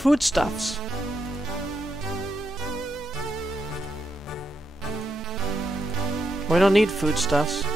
foodstuffs. We don't need foodstuffs.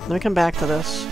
Let me come back to this.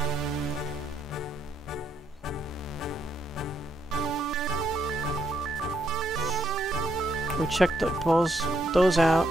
We checked the, those, those out.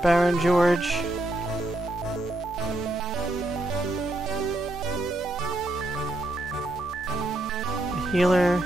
Baron George. Healer.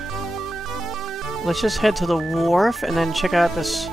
Let's just head to the wharf and then check out this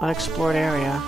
unexplored area.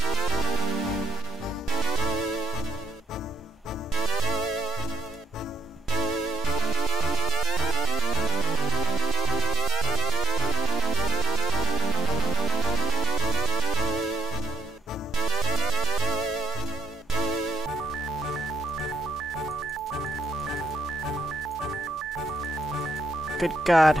Good God.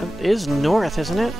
It is north, isn't it?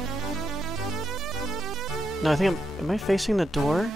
No, I think I'm... Am I facing the door?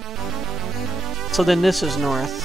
So then this is north.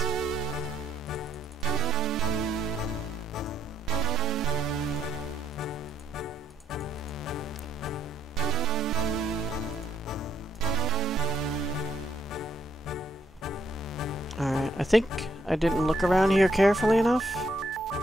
Didn't look around here carefully enough.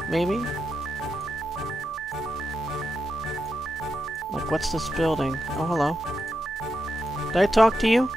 Maybe? Like, what's this building? Oh, hello. Did I talk to you?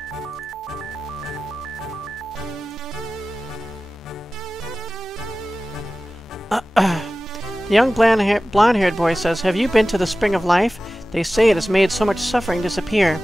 The young blonde-haired blonde boy says, Have you been to the Spring of Life? They say it has made so much suffering disappear.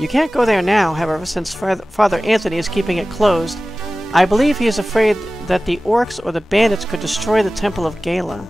You can't go there now, however, since Father Anthony is keeping it closed. I believe he is afraid that the orcs or the bandits could destroy the Temple of Gala.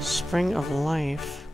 Spring of Life.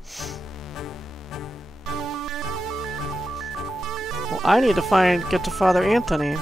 Well, I need to find, get to Father Anthony.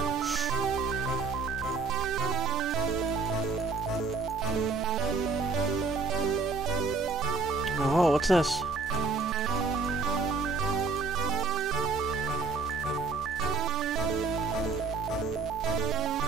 Oh, what's this?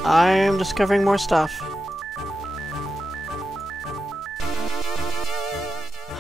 I'm discovering more stuff.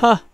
Huh. Oh.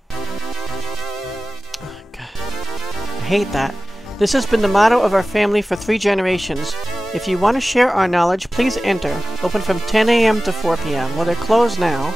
I hate that. This has been the motto of our family for three generations. If you want to share our knowledge, please enter. Open from 10 a.m. to 4 p.m. Well, they're closed now.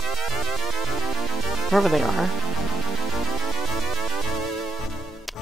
Wherever they are.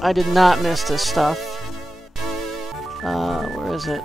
I did not miss this stuff. Uh, where is it?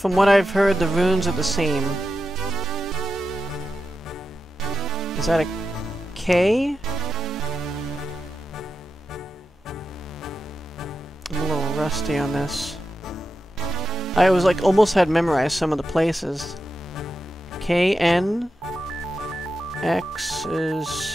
From what I've heard, the runes are the same. Is that a K? I'm a little rusty on this. I was like almost had memorized some of the places. K N X is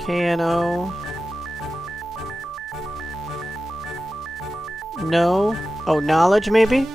K N O No. Oh, knowledge maybe?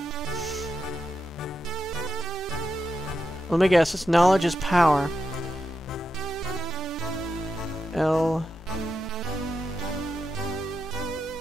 Let me guess, it's knowledge is power. L.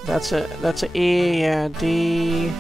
That's a that's a E, yeah, D.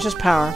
Knowledge is power.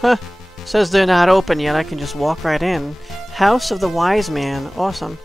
Huh. Says they're not open yet. I can just walk right in. House of the Wise Man. Awesome.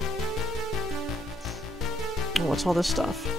What's all this stuff?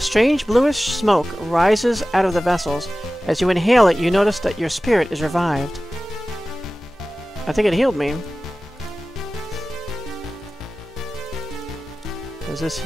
Strange bluish smoke rises out of the vessels. As you inhale it, you notice that your spirit is revived. I think it healed me. Does this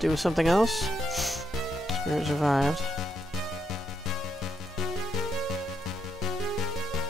do something else? Spirit revived.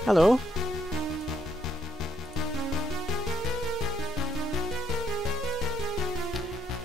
Hello.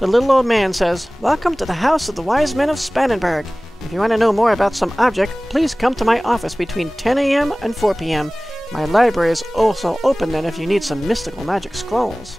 The little old man says, Welcome to the House of the Wise Men of Spannenberg. If you want to know more about some object, please come to my office between 10 a.m. and 4 p.m. My library is also open then if you need some mystical magic scrolls.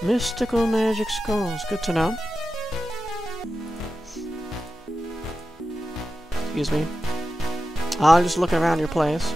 Mystical magic scrolls. Good to know. Excuse me. I'll just look around your place.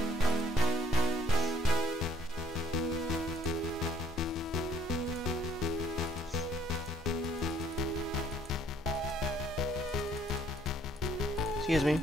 Excuse me.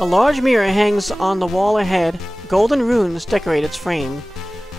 A large mirror hangs on the wall ahead. Golden runes decorate its frame.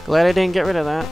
Glad I didn't get rid of that.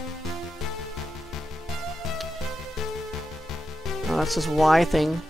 Oh, that's this Y thing.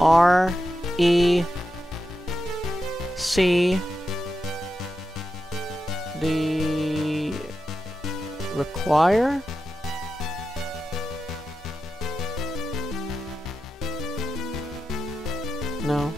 R E C the require? No.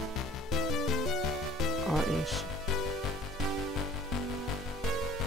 R E C.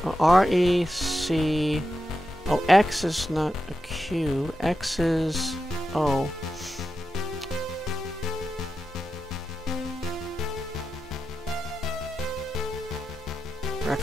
Oh, R E C. Oh X is not a Q. X is O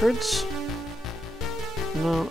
Records? No.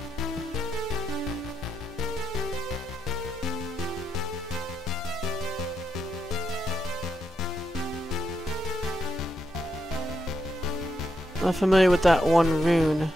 Not familiar with that one rune.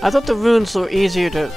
I thought the runes were easier to...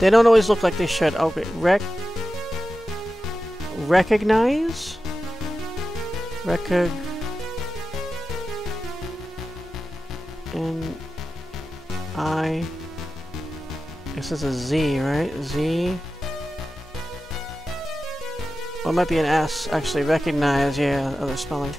They don't always look like they should. Oh, okay, rec... Recognize? Recog... I... This is a Z, right? Z... Or it might be an S, actually. Recognize, yeah, other spelling.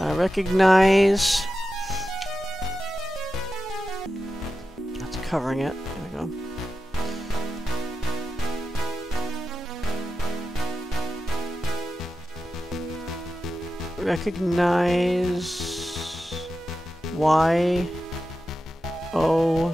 Uh, recognize... That's covering it. There we go. Recognize... Y... O...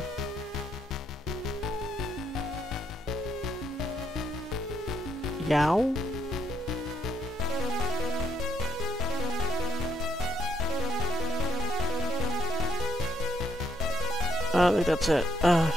I think that's it. Uh.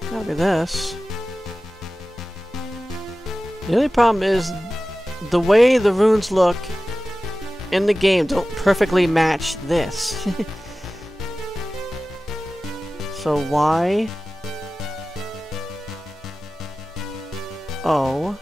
It's gotta be this. The only problem is the way the runes look in the game don't perfectly match this. so Y... O...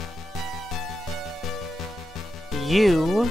U...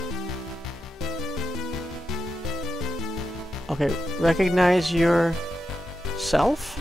Okay, recognize yourself.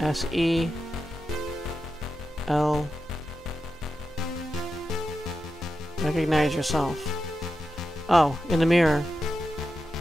S E L. Recognize yourself. Oh, in the mirror.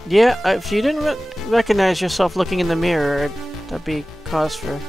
Yeah, if you didn't recognize yourself looking in the mirror, that'd be cause for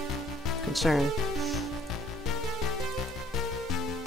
concern.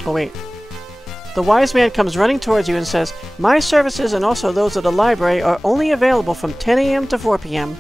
Oh wait, the wise man comes running towards you and says, My services and also those of the library are only available from 10 a.m. to 4 p.m.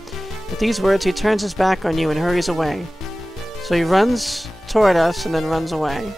With these words, he turns his back on you and hurries away. So he runs toward us and then runs away.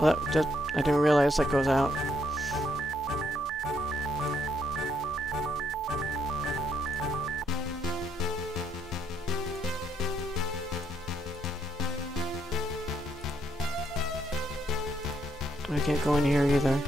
Well, just, I didn't realize that goes out. Can't go in here either.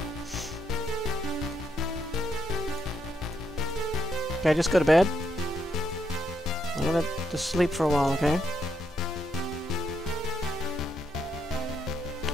Okay, just go to bed? I'm gonna just sleep for a while, okay?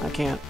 I can't.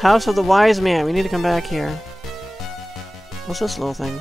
House of the Wise Man. We need to come back here. What's this little thing?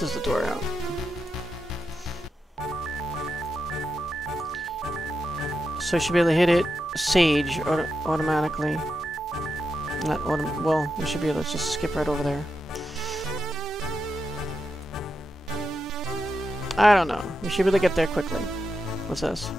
Is the door out. So I should be able to hit it Sage auto automatically. Not autom well, we should be able to just skip right over there. I don't know. We should be able to get there quickly. What's this?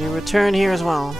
You return here as well.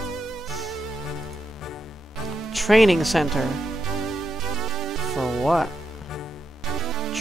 Training center. For what?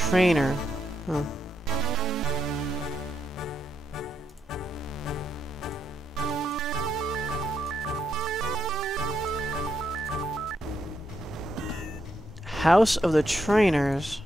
Trainer. Huh. House of the Trainers.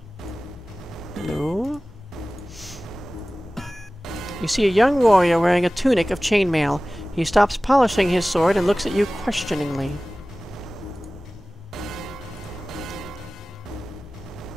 You see a young warrior wearing a tunic of chainmail. He stops polishing his sword and looks at you questioningly.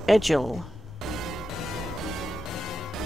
Egil.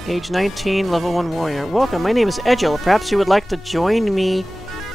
Age 19, level 1 warrior. Welcome, my name is Egil. Perhaps you would like to join me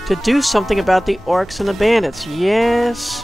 to do something about the orcs and the bandits. Yes.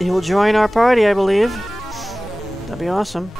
You'll join our party, I believe. That'd be awesome.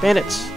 Bandits.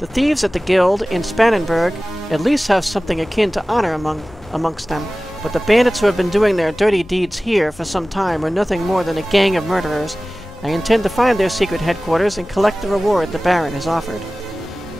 The thieves at the guild in Spannenberg at least have something akin to honor among amongst them, but the bandits who have been doing their dirty deeds here for some time are nothing more than a gang of murderers. I intend to find their secret headquarters and collect the reward the Baron has offered.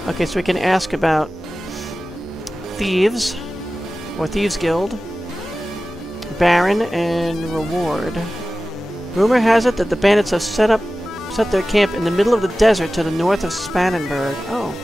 Okay, so we can ask about thieves, or Thieves Guild, Baron, and reward. Rumor has it that the bandits have set up set their camp in the middle of the desert to the north of Spannenberg. Oh.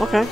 Okay.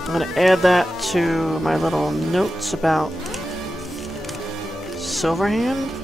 I'm gonna add that to my little notes about Silverhand.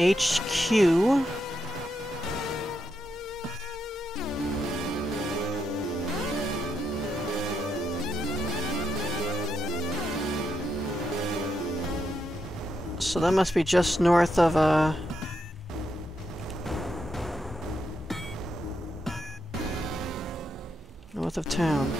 HQ. So that must be just north of, uh... North of town.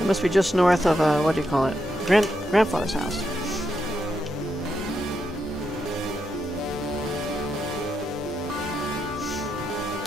It must be just north of, uh, what do you call it? Grand grandfather's house.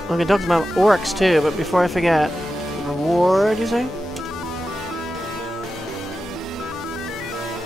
We can talk about orcs too, but before I forget, reward, you say?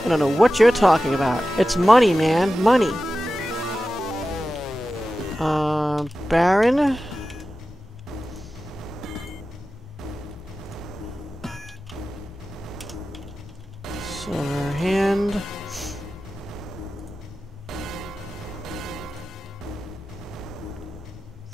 I don't know what you're talking about. It's money, man. Money. Uh, Baron?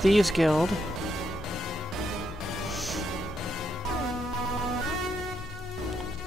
Thieves Guild.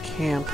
Camp.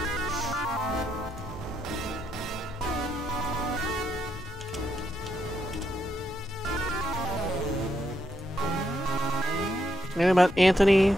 Anything about Anthony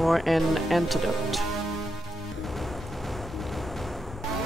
or an antidote?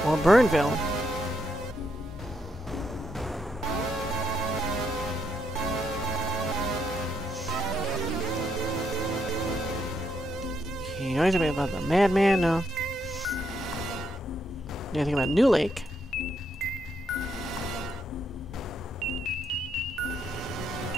Or Burnville? Anything about the Madman? No. Anything about New Lake?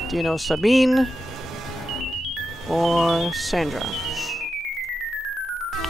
Do you know Sabine? Or Sandra?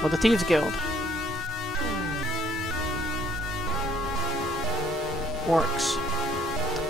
Or the Thieves Guild? Orcs.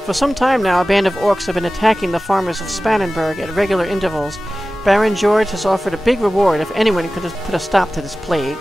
For some time now, a band of orcs have been attacking the farmers of Spannenberg at regular intervals. Baron George has offered a big reward if anyone could put a stop to this plague.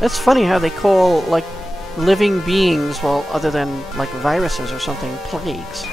That's funny how they call, like, living beings, well, other than, like, viruses or something, plagues.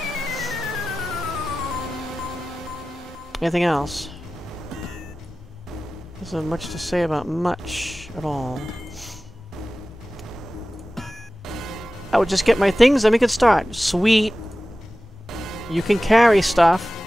Anything else? There's not much to say about much at all. I would just get my things, then we could start. Sweet. You can carry stuff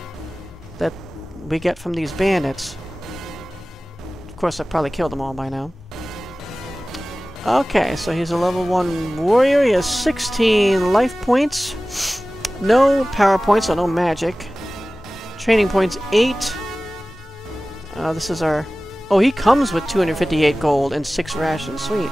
we get from these bandits. Of course, I've probably killed them all by now. Okay, so he's a level 1 warrior. He has 16 life points. No power points, so no magic. Training points 8. Uh, this is our... Oh, he comes with 258 gold and 6 rations. Sweet.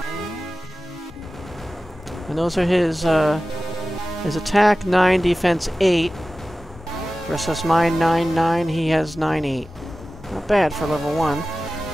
And those are his, uh, his attack 9, defense 8. Versus mine 9, 9. He has 9, 8. Not bad for level 1.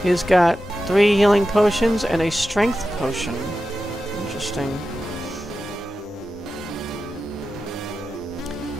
He's got three healing potions and a strength potion. Interesting.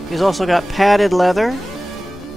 He's also got padded leather,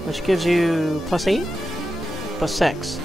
which gives you plus 8? Plus 6.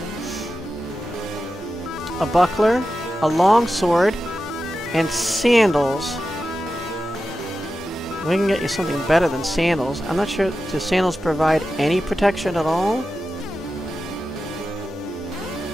A buckler, a long sword, and sandals. We can get you something better than sandals. I'm not sure, do sandals provide any protection at all?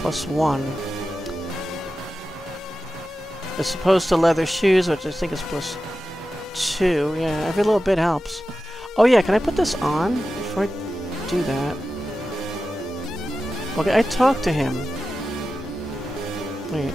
Plus one. As opposed to leather shoes, which I think is plus two. Yeah, every little bit helps. Oh yeah, can I put this on before I do that? Okay, I talked to him. Wait.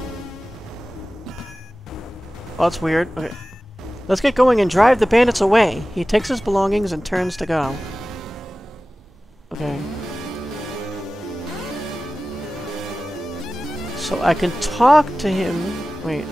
Oh, that's weird. Okay. Let's get going and drive the bandits away. He takes his belongings and turns to go. Okay. So I can talk to him. Wait.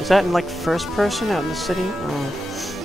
Is that in like first person out in the city? Oh.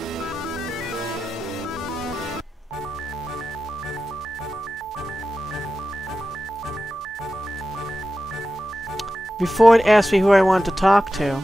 Before it asked me who I wanted to talk to.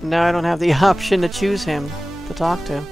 Now I don't have the option to choose him to talk to.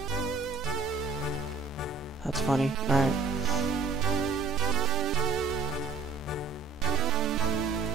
That's funny. Alright.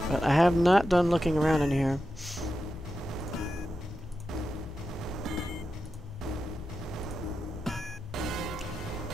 But I have not done looking around in here.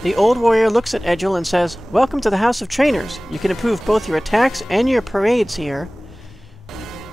The old warrior looks at Egil and says, Welcome to the House of Trainers. You can improve both your attacks and your parades here.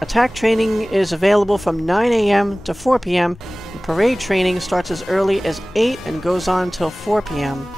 Attack training is available from 9 a.m. to 4 p.m. Parade training starts as early as 8 and goes on until 4 p.m.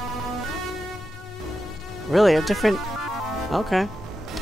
Really? A different... Okay.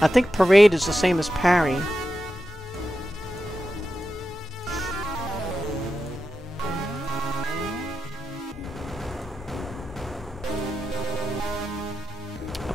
I think parade is the same as parry.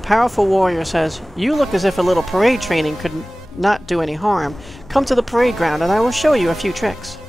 Powerful warrior says, You look as if a little parade training could not do any harm. Come to the parade ground and I will show you a few tricks.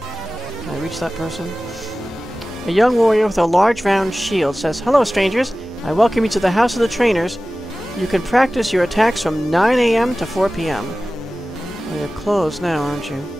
Can I reach that person? A young warrior with a large round shield says, Hello strangers, I welcome you to the House of the Trainers. You can practice your attacks from 9 a.m. to 4 p.m. Well, you're closed now, aren't you?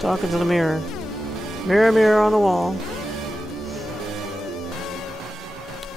Talking to the mirror. Mirror, mirror on the wall.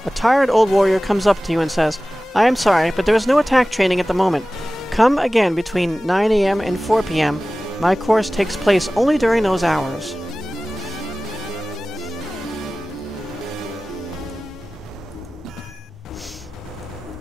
A tired old warrior comes up to you and says, I am sorry, but there is no attack training at the moment. Come again between 9 a.m. and 4 p.m. My course takes place only during those hours.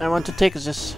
I want to take this.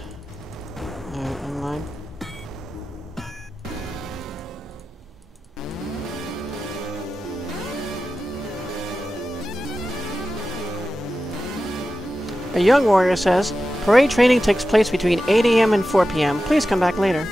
A young warrior says, Parade training takes place between 8 a.m. and 4 p.m. Please come back later.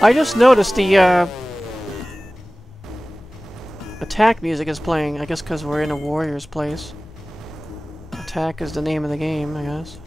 I just noticed the, uh, attack music is playing. I guess because we're in a warrior's place. Attack is the name of the game, I guess.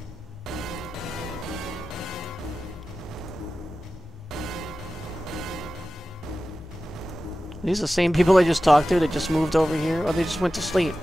These are the same people I just talked to that just moved over here, or they just went to sleep.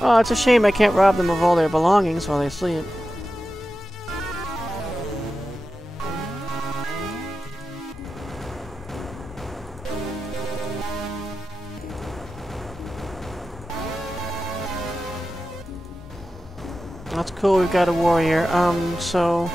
Oh, it's a shame I can't rob them of all their belongings while they sleep. That's cool, we've got a warrior. Um, so...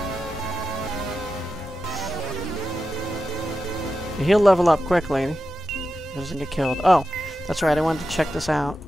He'll level up quickly. He doesn't get killed. Oh, that's right, I wanted to check this out.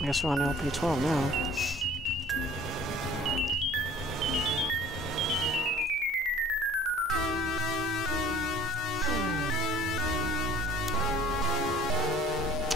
I guess we're on LP12 now.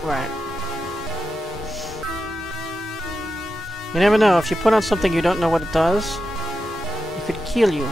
Right. You never know, if you put on something you don't know what it does, kill you.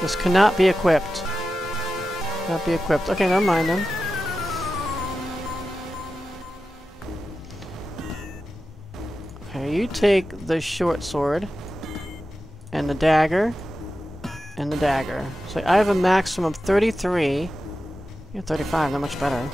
This cannot be equipped. Not be equipped. Okay, never mind then. Okay, you take the short sword and the dagger and the dagger. So I have a maximum of 33. Yeah, 35, not much better.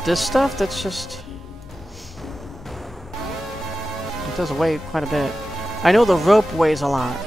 It this stuff that's just... It does weigh quite a bit. I know the rope weighs a lot.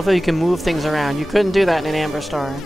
Love how you can move things around. You couldn't do that in an Amberstar.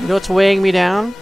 You know what's weighing me down?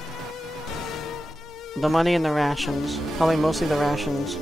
The money and the rations. Probably mostly the rations.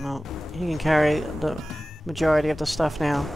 Well, he can carry the majority of the stuff now.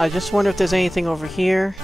I just wonder if there's anything over here.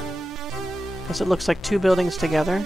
Because it looks like two buildings together.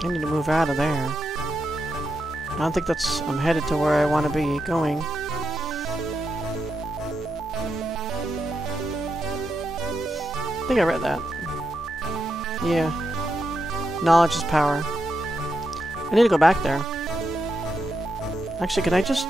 I need to move out of there. I don't think that's... I'm headed to where I want to be going. Think I read that. Yeah. Knowledge is power. I need to go back there. Actually, can I just...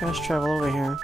Fast travel over here.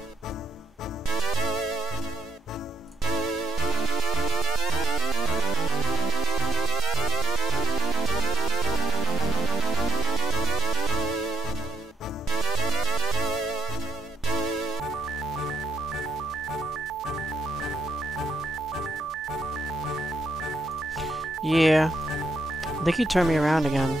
Turned me around again.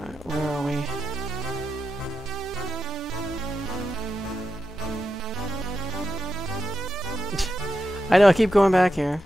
Alright, where are we? I know, I keep going back here.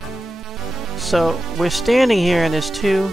So, we're standing here and there's two...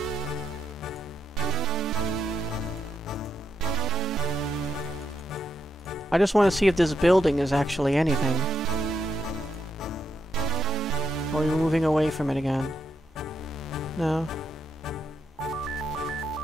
I just want to see if this building is actually anything. Or are you moving away from it again? No.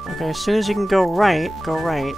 Okay, as soon as you can go right, go right.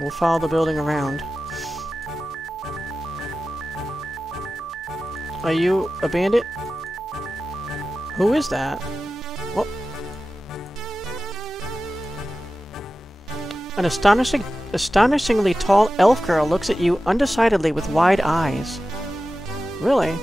We'll follow the building around. Are you a bandit? Who is that? What? An astonishing, astonishingly tall elf girl looks at you undecidedly with wide eyes. Really?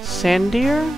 Sandire?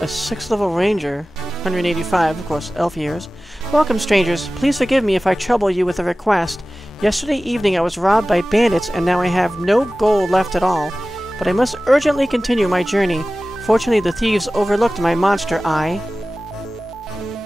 A 6th level ranger. 185, of course, elf years. Welcome, strangers. Please forgive me if I trouble you with a request. Yesterday evening I was robbed by bandits and now I have no gold left at all. But I must urgently continue my journey. Fortunately, the thieves overlooked my monster eye.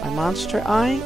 My monster eye?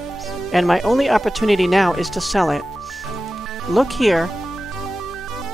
And my only opportunity now is to sell it. Look here.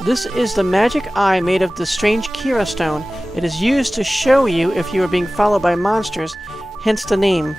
This is the magic eye made of the strange Kira stone. It is used to show you if you are being followed by monsters, hence the name.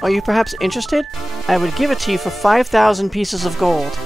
Are you perhaps interested? I would give it to you for 5,000 pieces of gold.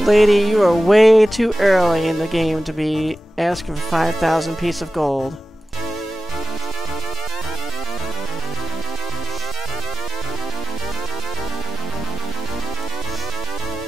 Lady, you are way too early in the game to be asking for 5,000 pieces of gold.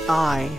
I.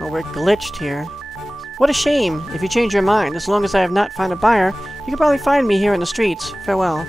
Oh, we're glitched here. What a shame! If you change your mind, as long as I have not found a buyer, you can probably find me here in the streets. Farewell.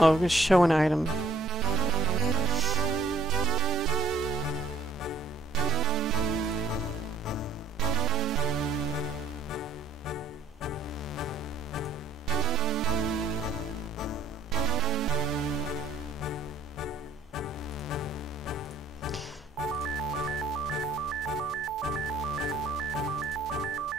Oh, show an item.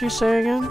She say again?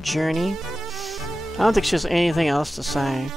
Journey? I don't think she has anything else to say.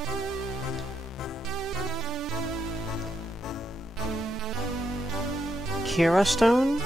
Kira Stone?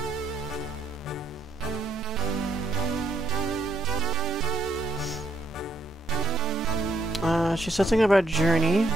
Uh, she said something about Journey.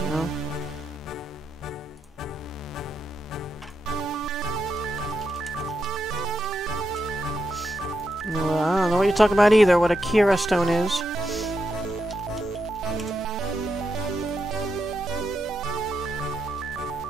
Talking about either, what a Kira stone is.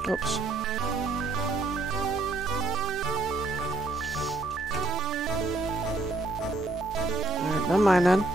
Oops. Alright, never mind then.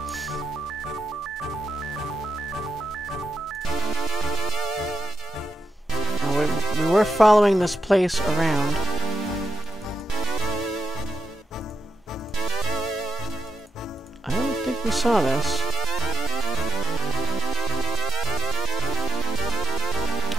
Oh, we, we were following this place around. Saw this.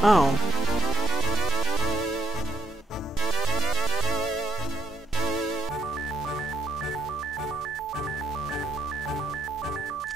Oh.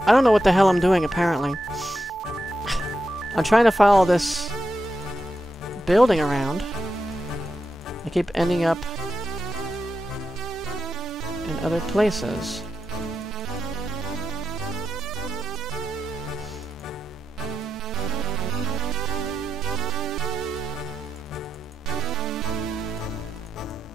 I don't know what the hell I'm doing, apparently. I'm trying to follow this building around. I keep ending up in other places.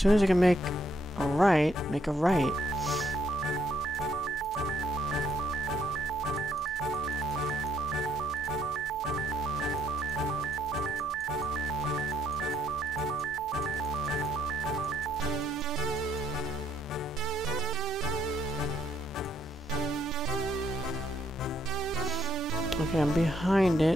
Soon as I can make a right, make a right.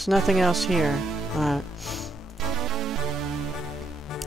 There's nothing else here. Alright.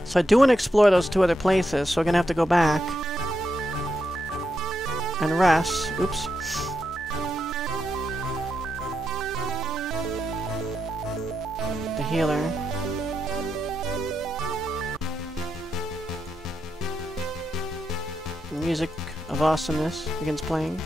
So I do want to explore those two other places, so we're gonna have to go back. And rest. Oops. The healer. Music of awesomeness begins playing.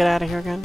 Get out of here again?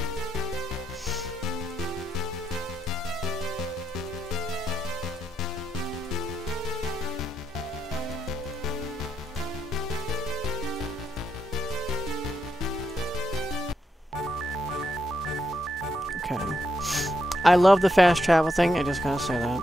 Okay. I love the fast travel thing, I just gotta say that.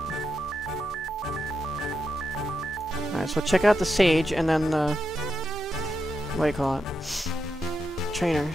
Alright, so check out the sage and then the... What do you call it? Trainer.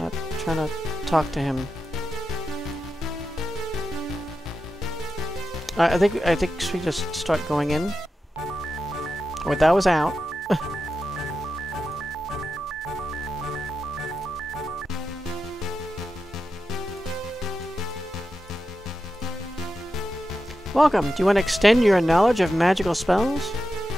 Not trying to talk to him. I think I think we just start going in. Wait, that was out. Welcome. Do you want to extend your knowledge of magical spells?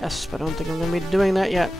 Yes, but I don't think I'm going to be doing that yet.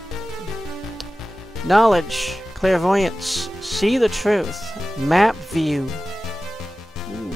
Knowledge. Clairvoyance. See the truth. Map view. Ooh.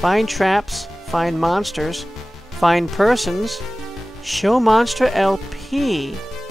Find traps. Find monsters. Find persons. Show monster LP.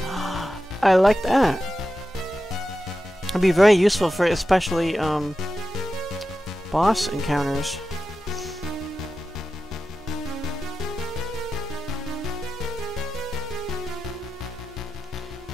I like that. It'd be very useful for especially um, boss encounters.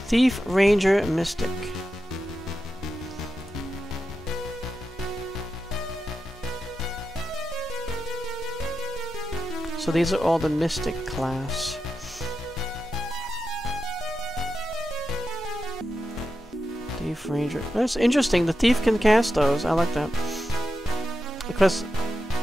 Thief, Ranger, Mystic. These are all the Mystic class. Thief, Ranger. That's interesting. The Thief can cast those. I like that. Because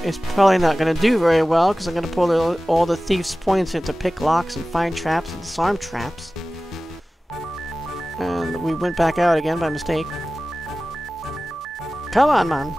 it's probably not going to do very well because I'm going to pull all the Thief's points into pick locks and find traps and disarm traps. And we went back out again by mistake. Come on, man.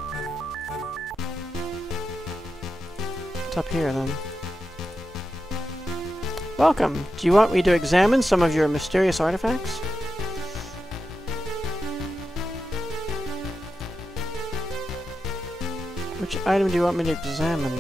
It's up here, then? Welcome. Do you want me to examine some of your mysterious artifacts? Which item do you want me to examine?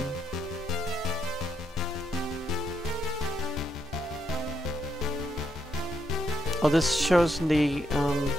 Oh, this shows the um,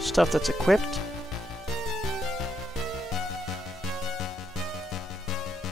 stuff that's equipped.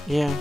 Yeah.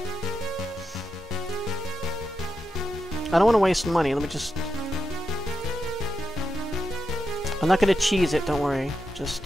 I don't want to waste money. Let me just... I'm not going to cheese it, don't worry. Just...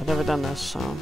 I've never done this, so...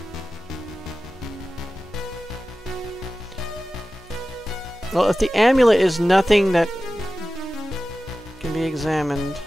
Well, if the amulet is nothing that can be examined...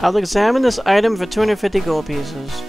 I'll examine this item for 250 gold pieces.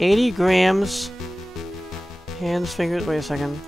Eighty grams. Hands, fingers. Wait a second.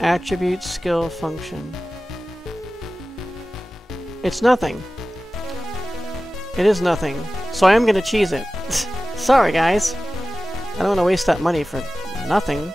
Attribute, skill, function. It's nothing. It is nothing. So I am gonna cheese it. Sorry, guys. I don't want to waste that money for nothing.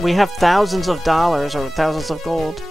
We have thousands of dollars or thousands of gold.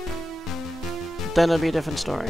Then it'll be a different story.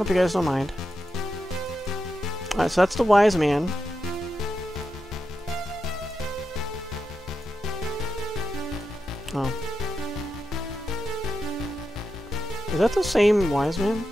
Hope you guys don't mind. Alright, so that's the wise man. Oh. Is that the same wise man?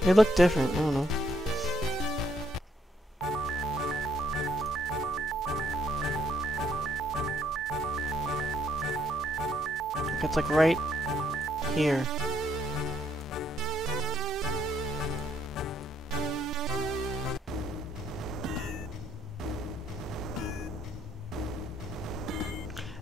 They look different, I don't know. It's like right here.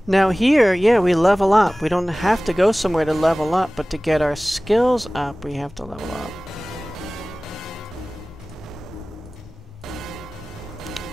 Now here, yeah, we level up. We don't have to go somewhere to level up, but to get our skills up, we have to level up.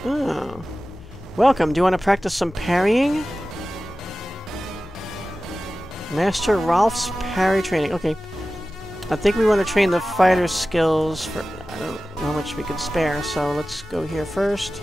Oh. Welcome. Do you want to practice some parrying? Master Ralph's parry training. Okay. I think we want to train the fighter skills for... I don't know how much we can spare, so let's go here first.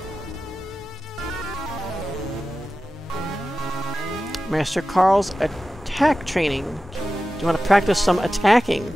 Master Carl's attack training. Do you want to practice some attacking?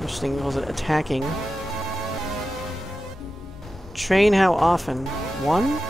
Interesting, was it attacking? Train how often? One?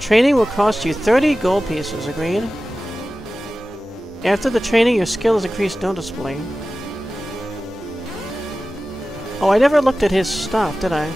Training will cost you 30 gold pieces, agreed? After the training, your skill is increased noticeably. Oh, I never looked at his stuff, did I?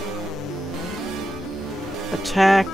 Attack,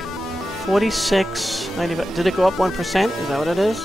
46, 95. Did it go up 1%? Is that what it is?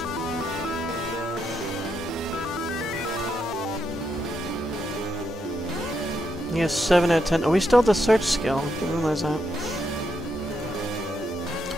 Yes, 7 out of 10. Oh, we still have the search skill. I didn't realize that.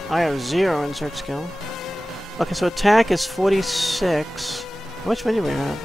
I have 0 in search skill. Okay, so attack is 46. How much money do we have?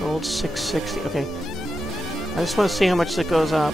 Gold 660. Okay. I just want to see how much that goes up.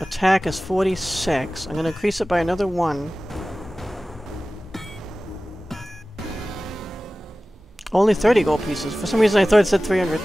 Attack is 46. I'm going to increase it by another 1. Only 30 gold pieces. For some reason I thought it said 300.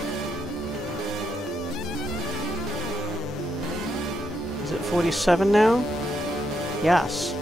Is it 47 now? Yes.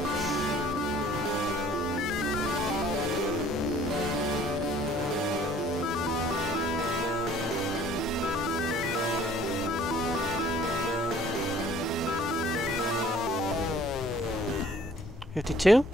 Fifty-two?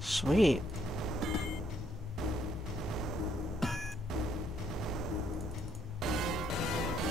Sweet.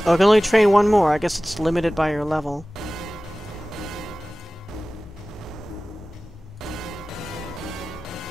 Oh, I can only train one more. I guess it's limited by your level.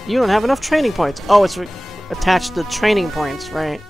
You don't have enough training points. Oh, it's attached to training points, right.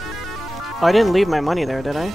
Oh, I didn't leave my money there, did I?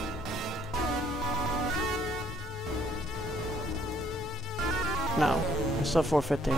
No. I still 450.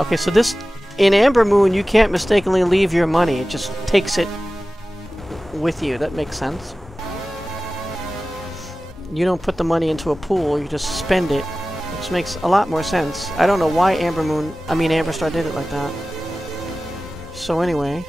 Okay, so this... In Ambermoon, you can't mistakenly leave your money. It just takes it with you. That makes sense. You don't put the money into a pool, you just spend it. Which makes a lot more sense. I don't know why Ambermoon... I mean, Amberstar did it like that. So anyway...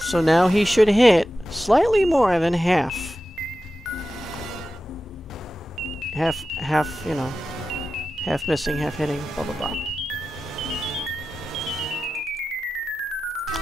So now he should hit slightly more than half. Half, half, you know, half missing, half hitting, blah blah blah.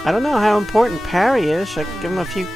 I don't know how important parry is. Should I give him a few,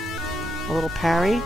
a little parry?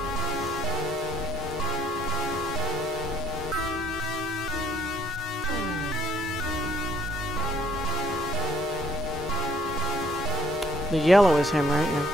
The yellow is him, right? Yeah.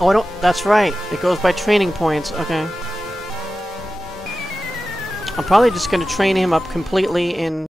Oh, I don't... That's right. It goes by training points. Okay. I'm probably just going to train him up completely in...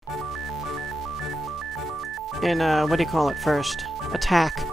In, uh, what do you call it first? Attack.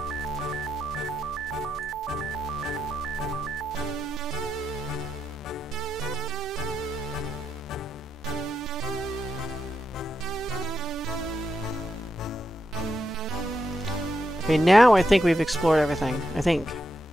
Okay, now I think we've explored everything. I think.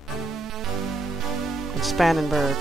In Spannenberg.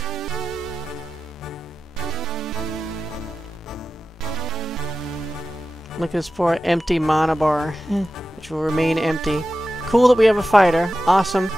Look at this poor empty mana bar, hmm. which will remain empty. Cool that we have a fighter. Awesome.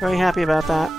Very happy about that.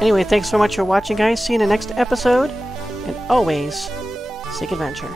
Anyway, thanks so much for watching, guys. See you in the next episode. And always, seek adventure.